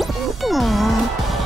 Aww.